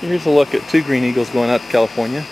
Here's a look at two Green Eagles going out to California.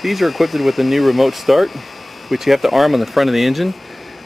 These are equipped with a new remote start, which you have to arm on the front of the engine.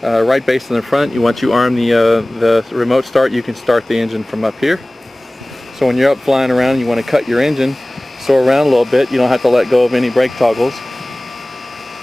Uh, right base in the front, you once you arm the, uh, the remote start, you can start the engine from up here. So when you're up flying around, you want to cut your engine, soar around a little bit, you don't have to let go of any brake toggles,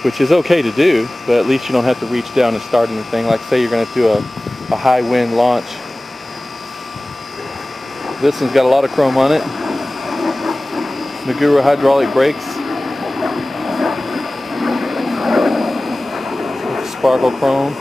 which is okay to do, but at least you don't have to reach down and start anything. Like say you're going to do a, a high wind launch. This one's got a lot of chrome on it. Magura hydraulic brakes. Sparkle chrome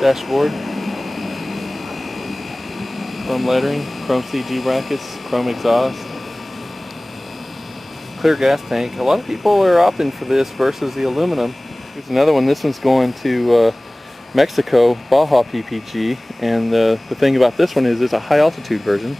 dashboard. Chrome lettering, chrome CG brackets, chrome exhaust. Clear gas tank. A lot of people are opting for this versus the aluminum. Here's another one. This one's going to uh, Mexico, Baja PPG. And uh, the thing about this one is it's a high altitude version.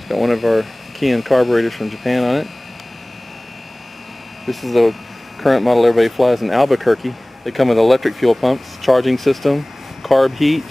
It's got one of our Mikuni carburetors from Japan on it. This is the current model everybody flies in Albuquerque. They come with electric fuel pumps, charging system, carb heat,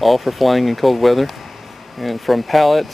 all for flying in cold weather. And from pallet,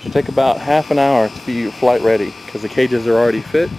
should take about half an hour to be flight ready because the cages are already fit.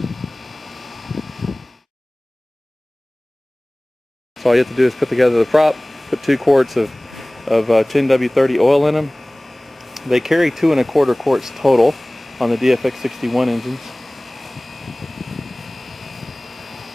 So all you have to do is put together the prop, put two quarts of, of uh, 10W30 oil in them. They carry two and a quarter quarts total on the DFX61 engines.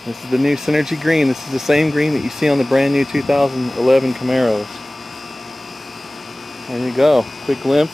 This is the new Synergy Green. This is the same green that you see on the brand new 2011 Camaros. There you go. Quick glimpse.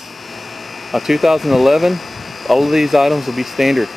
On 2011, all of these items will be standard.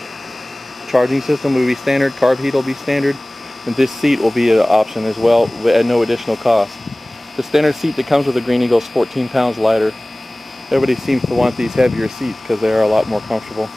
Charging system will be standard, carb heat will be standard, and this seat will be an option as well at no additional cost. The standard seat that comes with the Green Eagle is 14 pounds lighter. Everybody seems to want these heavier seats because they are a lot more comfortable.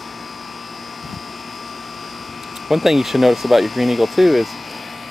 One thing you should notice about your Green Eagle too is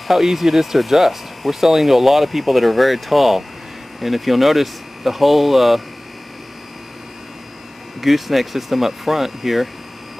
how easy it is to adjust. We're selling to a lot of people that are very tall. And if you'll notice the whole uh, gooseneck system up front here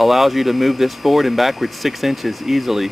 allows you to move this forward and backwards six inches easily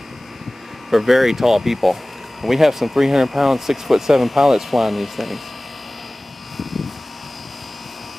for very tall people. we have some 300 pound, six foot seven pilots flying these things.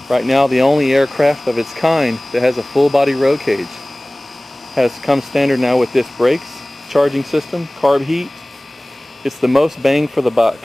Right now the only aircraft of its kind that has a full body roll cage has come standard now with disc brakes, charging system, carb heat. It's the most bang for the buck.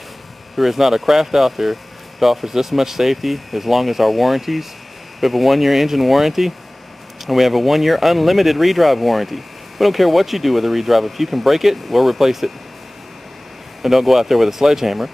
There is not a craft out there that offers this much safety as long as our warranties. We have a one-year engine warranty and we have a one-year unlimited redrive warranty. We don't care what you do with a redrive. If you can break it, we'll replace it. And don't go out there with a sledgehammer.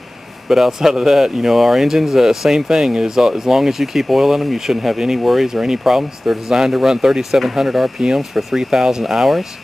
But outside of that, you know, our engines, uh, same thing. As, as long as you keep oil in them, you shouldn't have any worries or any problems. They're designed to run 3,700 RPMs for 3,000 hours.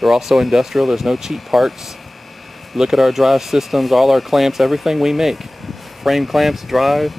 They're also industrial. There's no cheap parts. Look at our drive systems, all our clamps, everything we make. Frame clamps, drive,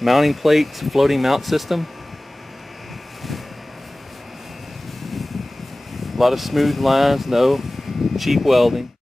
mounting plates, floating mount system. A lot of smooth lines, no cheap welding.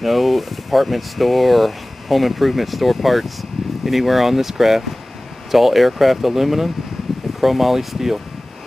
No department store or home improvement store parts anywhere on this craft. It's all aircraft aluminum and chromoly steel.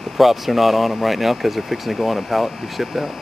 The props are not on them right now because they're fixing to go on a pallet and be shipped out.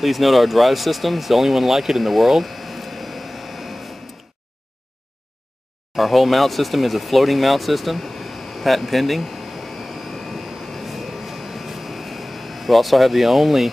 Please note our drive system's the only one like it in the world. Our whole mount system is a floating mount system, patent pending. We also have the only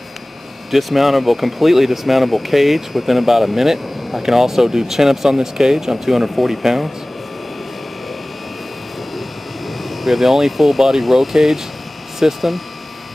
dismountable, completely dismountable cage within about a minute. I can also do chin-ups on this cage. I'm 240 pounds. We have the only full body roll cage system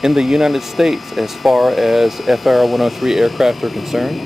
in the United States as far as FAR 103 aircraft are concerned.